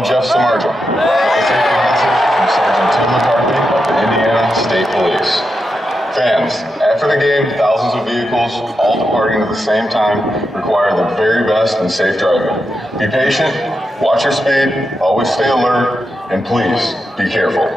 I'm Jeff Samardzija. Safety message Sergeant Tim McCarthy of the Indiana State Police. Fans, after the game, thousands of vehicles, all departing at the same time, require the very best and safe driving. Be patient, watch your speed, always stay alert, and please be careful.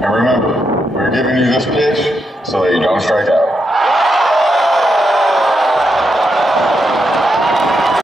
And remember, we're giving you this pitch so that you don't strike out.